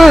Yo,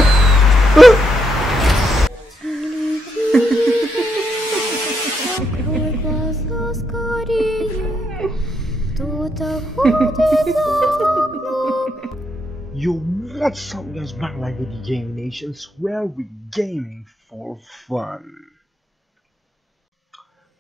what's up guys? Balik lagi di Game Nations where we gaming for fun.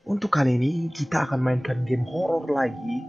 Untuk kali ini kita akan mainkan game horror lagi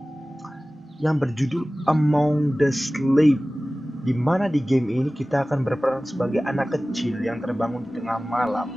yang berjudul Among the Sleep. Di mana di game ini kita akan berperan sebagai anak kecil yang terbangun di tengah malam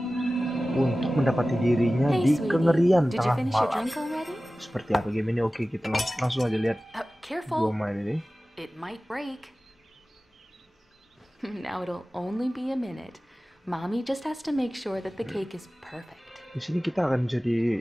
untuk mendapati dirinya Hey, di sweetie. kengerian tengah malam. Seperti apa game ini? Oke, kita langsung, langsung aja lihat Uh, gua main ini. It might break. now it'll only be a minute. Mommy just has to make sure that the cake is perfect. Di sini kita akan jadi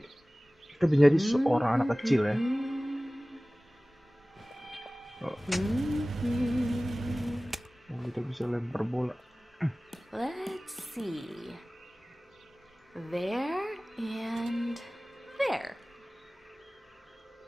kita menjadi seorang anak kecil ya. Oh, oh, kita bisa lempar bola. Let's see. There and there.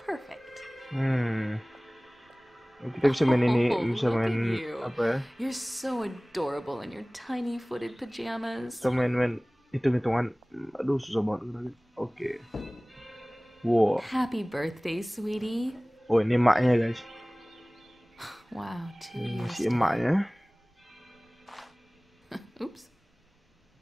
Perfect. Hmm. Oh, kita bisa main ini, Oh, bisa main apa ya? You're so adorable in your tiny footed pajamas. Kita main-main hitung-hitungan. Aduh, susah banget. Oke. Wow. Happy birthday, sweetie. Oh, ini emaknya guys. Wow, two Ini years. si emaknya. Oops.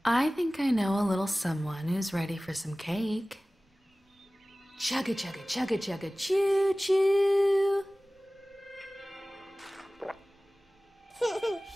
I think I know a little someone who's ready for some cake. Chugga chugga chugga chugga choo choo.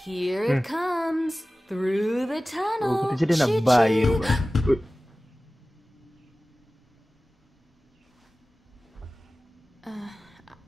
Here it comes through the Oh, tunnel. kita jadi Choo choo. rupanya. Wih,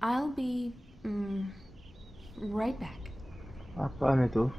I'll be mm, right back. Apaan itu?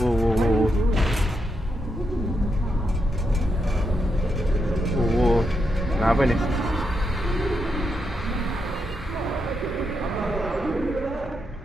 Wow, wow, wow?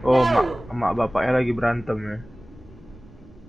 Oh, mak, emak bapaknya lagi berantem ya.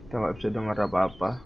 Kita nggak bisa dengar apa-apa.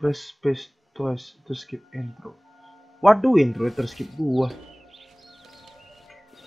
Press space twice to skip intro. Waduh, intro terus skip gua.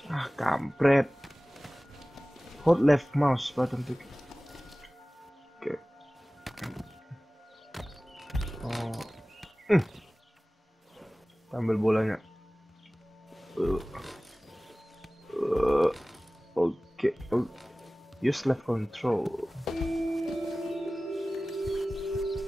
Ah, kampret. Hold left mouse button to Oke. Oh. Hmm. Ambil bolanya. Uh. Uh. Oke. Oh. Use left control.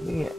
Ini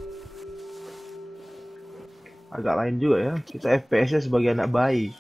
agak lain juga ya. Kita FPS-nya sebagai anak bayi.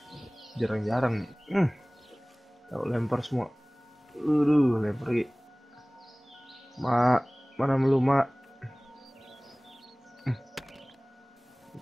Jarang-jarang. Hmm. Tahu lempar semua. Aduh, lempar lagi. Mak, mana lu, Mak? Hmm.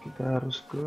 Kita harus ke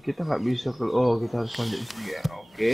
kita nggak bisa ke oh kita harus sini ya oke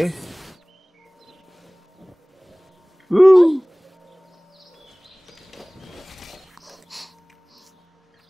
Woo.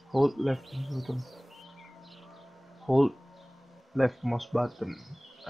hold left button hold left mouse button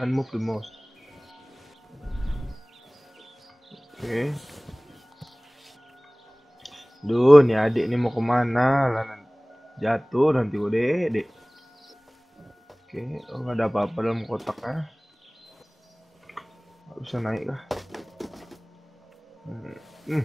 and move the mouse oke Duh, nih adik ini mau ke mana? Jatuh nanti udah dek. Oke, oh nggak ada apa-apa dalam kotaknya. Nggak bisa naik kah? Hmm, hmm.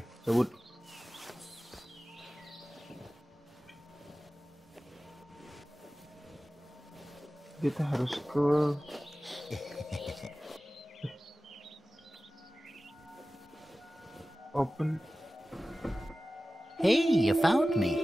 Kita harus ke open. Hey, you found me.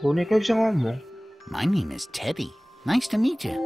Boneka bisa ngomong. My name is Teddy. Nice to meet you.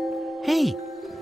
Hey,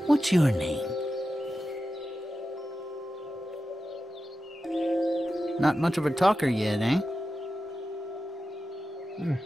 what's your name? Not much of a talker yet, eh? Hmm.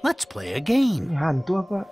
Let's play a game. hantu apa?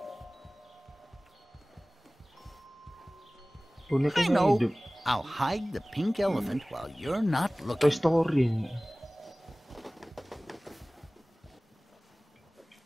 I know. hidup. I'll hide the pink elephant while you're not Toy looking. Story.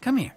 Come here.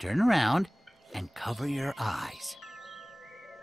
Turn around and cover your eyes.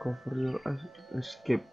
Cover your eyes. Escape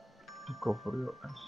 to cover your eyes.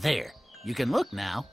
There. You can look now.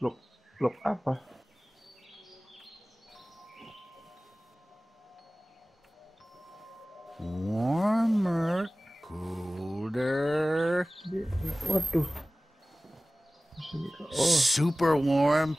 Look, look apa? Warmer, colder, waduh. Oh, super warm.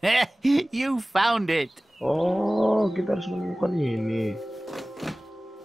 you found it. oh, kita harus menemukan ini.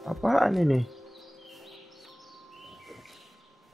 Apaan ini?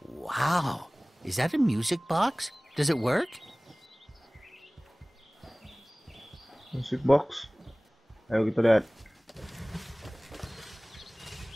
Wow. Is that a music box? Does it work? Music box. Ayo kita lihat.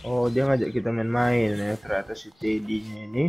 Oh, dia ngajak kita main-main ya. Ternyata si Teddy-nya ini.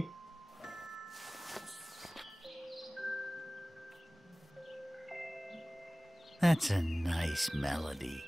That's a nice melody.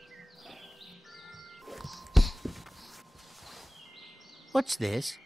What's this?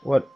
What?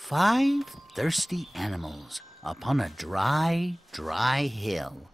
Five thirsty animals upon a dry, dry hill.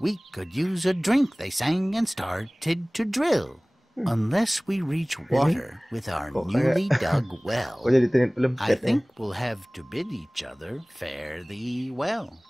We could use a drink, they sang, and started to drill. Hmm. Unless we reach water with our oh, Kok newly dug oh, well. Teringat film I think we'll have to bid each other fare thee well.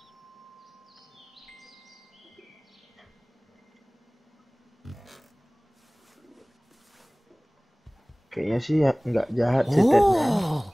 Kayaknya sih nggak jahat sih. Oh,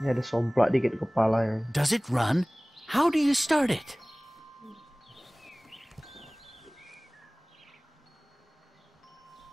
Ini ada somplak dikit di kepalanya. does it run? How do you start it?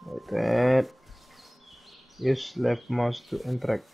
Like that. Use left mouse to interact.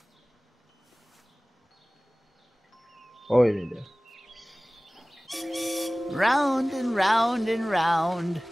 Oh ini dia. Round and round and round.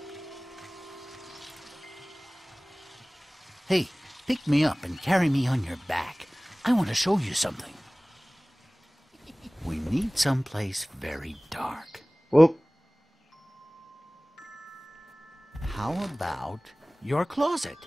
Hey, pick me up and carry me on your back. I want to show you something. We need someplace very dark. Whoop. How about your closet?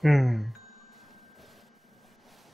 Hmm.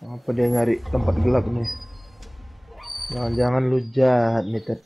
Apa dia nyari tempat gelap nih? Jangan-jangan lu jahat nih Ted.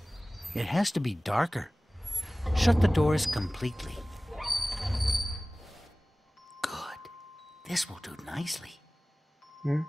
It has to be darker. Shut the doors completely. Good. This will do nicely. Hmm?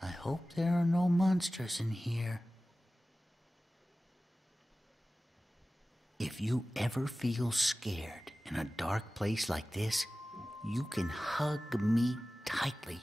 I hope there are no monsters in here. If you ever feel scared in a dark place like this, you can hug me tightly.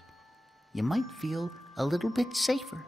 You might feel a little bit safer.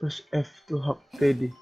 Press F to hug Teddy.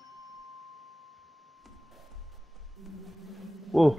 Oh,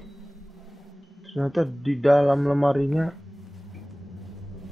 ternyata di dalam lemarinya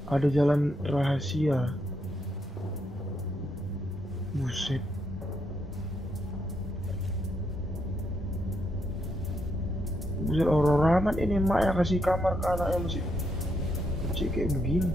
ada jalan rahasia. Buset. Buset orang amat ini mak yang kasih kamar ke anaknya masih kecil kayak begini.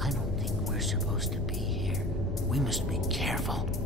I don't think we're supposed to be here. We must be careful.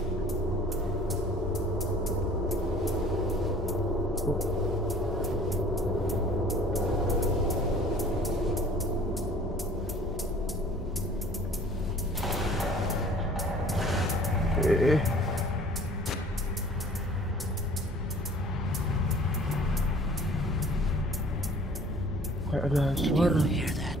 Kayak ada Can you suara. hear that?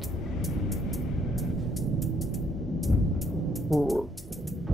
Oh,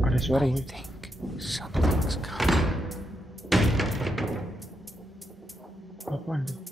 ada suara I woi. think something's coming. Apaan tuh? There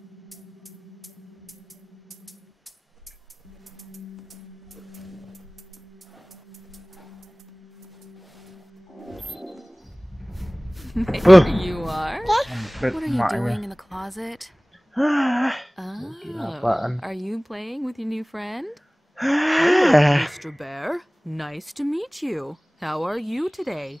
What are you doing in the closet? Oh, are you playing with your new friend? ah. Mr. Bear, nice to meet you. How are you today?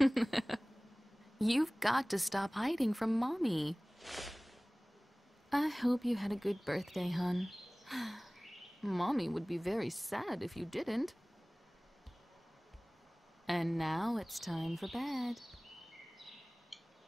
You've got to stop hiding from Mommy. I hope you had a good birthday, hun. Mommy would be very sad if you didn't. And now it's time for bed.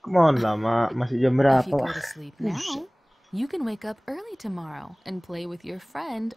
Come on lah, Mak. Masih jam If berapa, you go to sleep now, You can wake up early tomorrow and play with your friend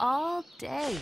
all day.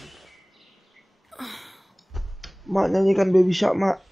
Mak nyanyikan baby shark, Mak.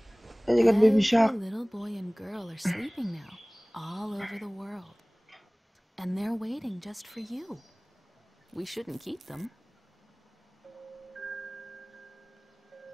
Nyanyikan baby Every shark. little boy and girl are sleeping now, all over the world. And they're waiting just for you. We shouldn't keep them.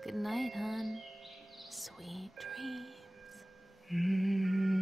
Good night, hon. Sweet dreams. Mm.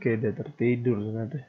Oke, dia tertidur ternyata.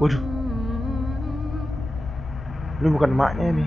Waduh. Ini bukan maknya ini.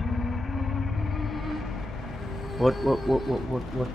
What, what, what, what, what, what.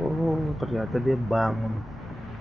Oh, ternyata dia bangun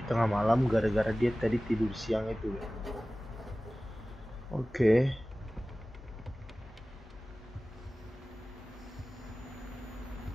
tengah malam gara-gara dia tadi tidur siang itu. Oke.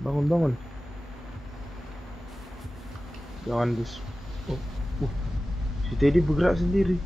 Bangun, bangun. Jangan dis. Oh, uh. Si Teddy bergerak sendiri.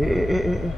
Eh, eh, eh, eh, eh.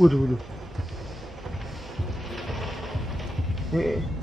Waduh, waduh. Eh, eh.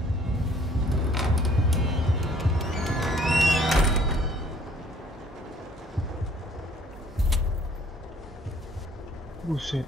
Buset.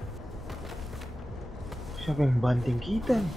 Siapa yang banting kita nih?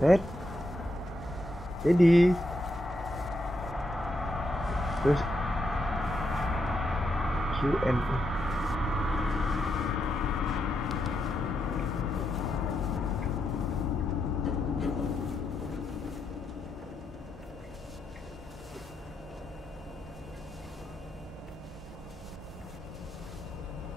Ted? Teddy? Terus Q&A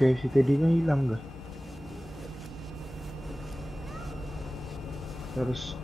Oke, si Teddy-nya hilang gak? Terus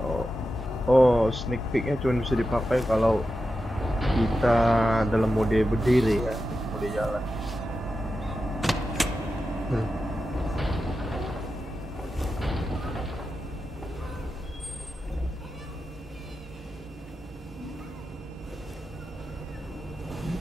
Oh, oh sneak peeknya cuma bisa dipakai kalau kita dalam mode berdiri ya, mode jalan.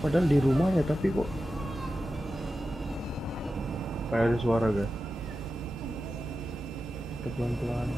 Padahal di rumahnya tapi kok kayak ada suara? Kita pelan-pelan.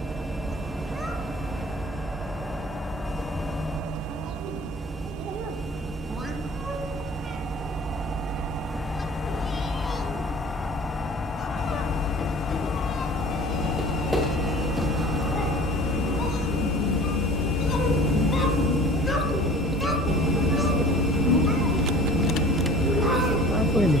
Apa ini?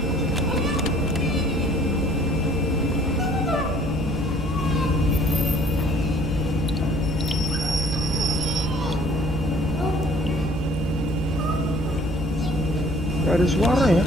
Gak suara ya?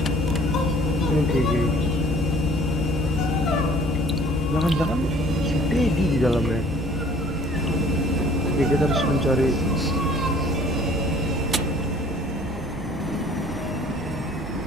Oke, oke. Jangan-jangan si Teddy di dalamnya. Oke, kita harus mencari.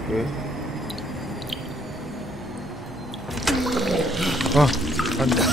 Oke. Ah, ada.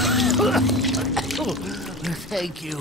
Thank you.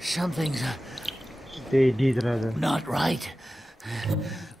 Something's Teddy ternyata. not right.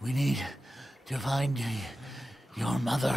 We need to find your mother.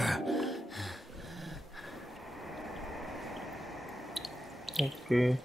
Oke.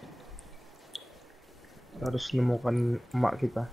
Kita harus menemukan emak kita.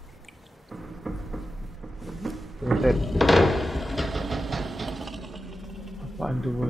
Ted. Apaan tuh boy?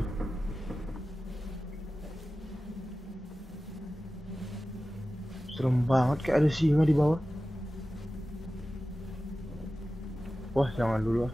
Serem banget kayak ada singa di bawah. Wah, jangan dulu ah.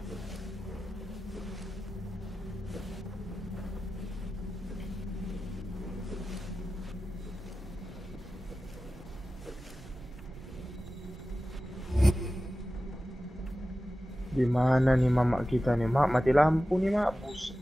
di mana nih mamak kita nih mak mati lampu nih mak Buset.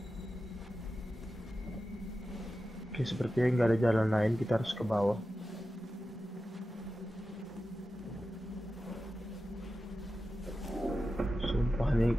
oke sepertinya nggak ada jalan lain kita harus ke bawah i happening.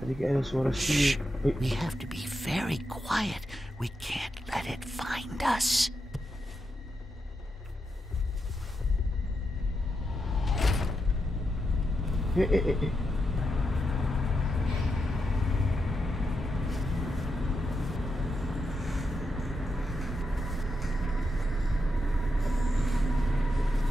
Did you get any sort of Shh. We have to be very quiet. We can't let it find us. Hey, hey, hey.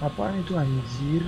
Apparent to anjir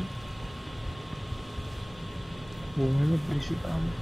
Bunganya berisik amat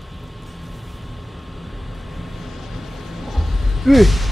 Wih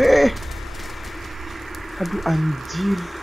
Hey! Aduh anjir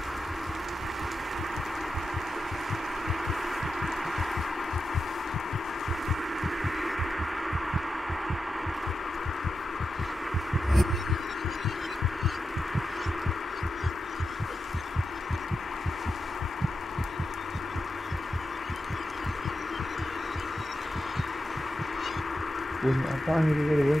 Bunyi tadi, boy?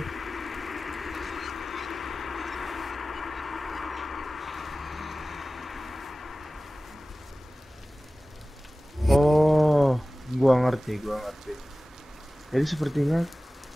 Oh, gua ngerti, gua ngerti. Jadi sepertinya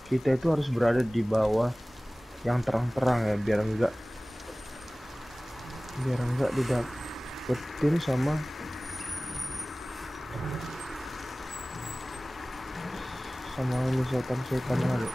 kita itu harus berada di bawah yang terang-terang ya, biar enggak biar enggak didapetin sama sama ini setan-setan ada.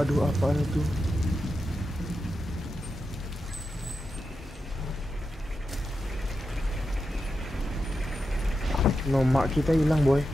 Aduh, apaan itu? Nomak kita hilang, boy.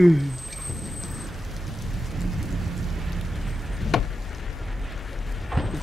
Buka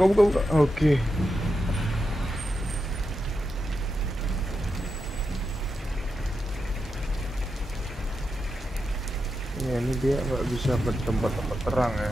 buka buka. Oke. Okay. Ya ini dia nggak bisa bertempat-tempat terang ya.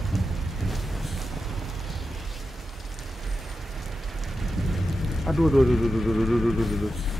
Aduh aduh aduh aduh aduh aduh aduh aduh. aduh.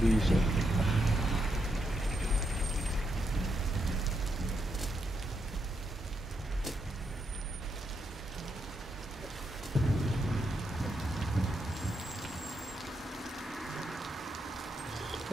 bisa.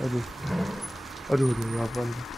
Aduh. Aduh aduh 8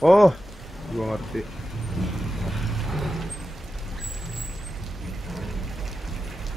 Oh, gua ngerti.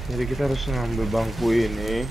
Jadi kita harus ngambil bangku ini.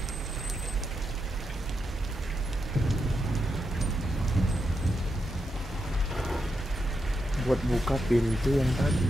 Buat buka pintu yang tadi.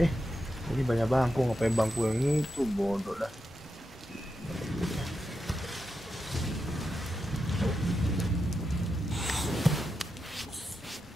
Eh, ini banyak bangku, ngapain bangku yang itu bodoh dah.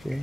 Oke.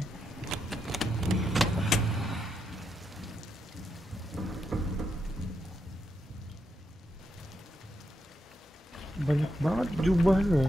Banyak banget jubahnya.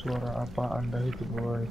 Suara apa anda itu boy?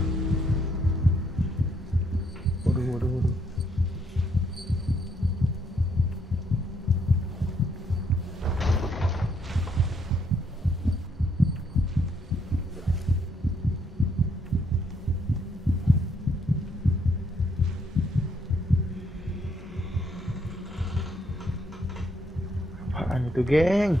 Geng?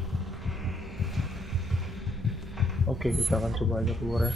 Oke, kita akan coba aja keluar ya.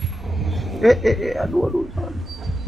Eh, eh, eh, aduh, aduh, jangan.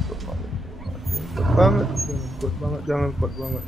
Kuat banget. Kuat banget, jangan kuat banget, jangan kuat banget.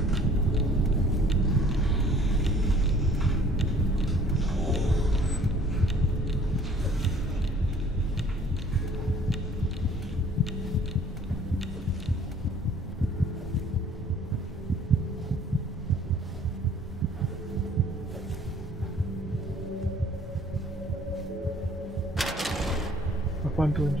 Anjing?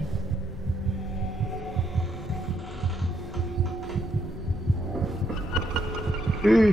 Ih.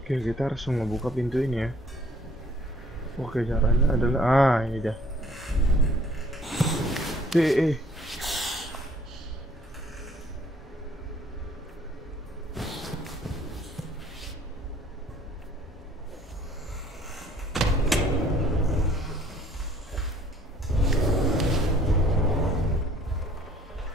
Oke, kita harus membuka pintu ini ya. Oke, caranya adalah ah, ini dah. Eh, eh.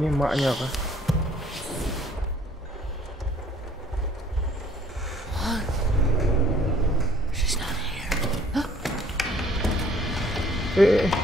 Ini emaknya kah? She's not here. Eh, eh.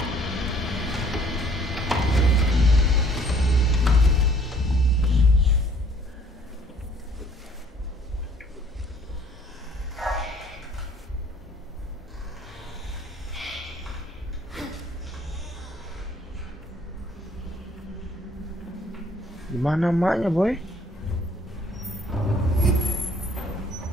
Gimana emaknya, boy?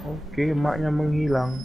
Oke. Emaknya menghilang.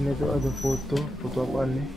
Ini tuh ada foto, foto apaan nih?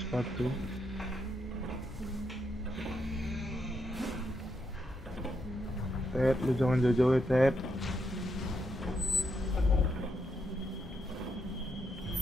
Sepatu. Ted, lu jangan jauh-jauh ya, Ted.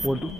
Waduh.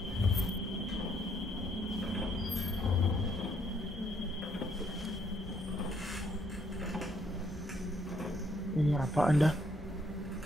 Ini apa anda?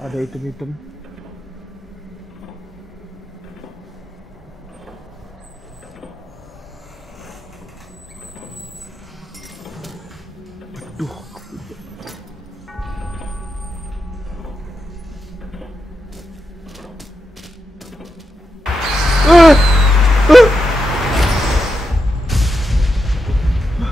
Ada item-item.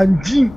Anjing.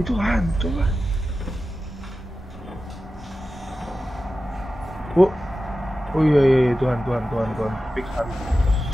Itu hantu lah. Oh, oh iya iya iya Tuhan Tuhan Tuhan Tuhan fix hantu.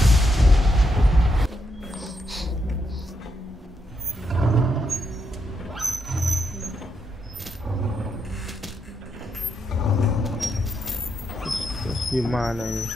Gimana ini?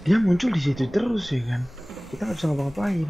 Dia muncul di situ terus ya kan? Kita nggak bisa ngapa-ngapain.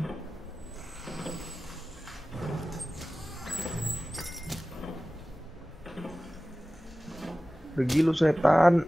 Pergi lu setan.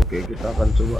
Oke, kita akan coba.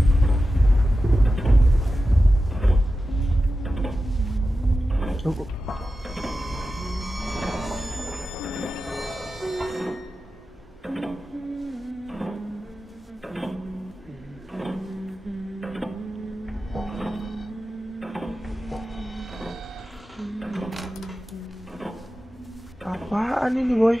Apaan ini, boy?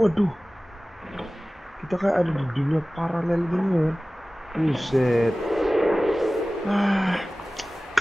Waduh. Kita kayak ada di dunia paralel gini ya. Buset. Ah.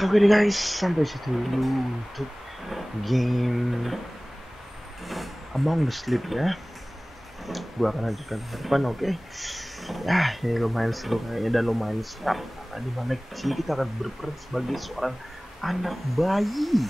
Oke deh guys, sampai situ dulu untuk game Among the Sleep ya. Gua akan lanjutkan ke depan, oke? Ya, ini lumayan seru kayaknya dan lumayan stuck. Nah, di mana kita akan berperan sebagai seorang anak bayi.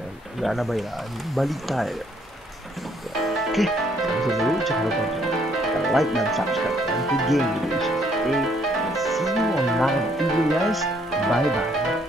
Eh, Enggak anak bayi lah, balita ya. Oke, langsung dulu jangan lupa untuk like dan subscribe untuk game Oke, see you on another video guys. Bye bye.